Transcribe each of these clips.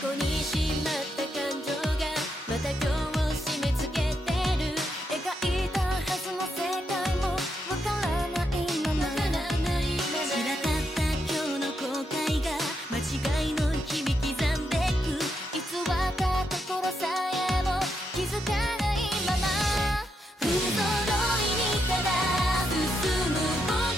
こにしまった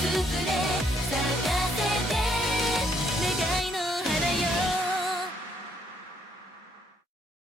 スプレ探せて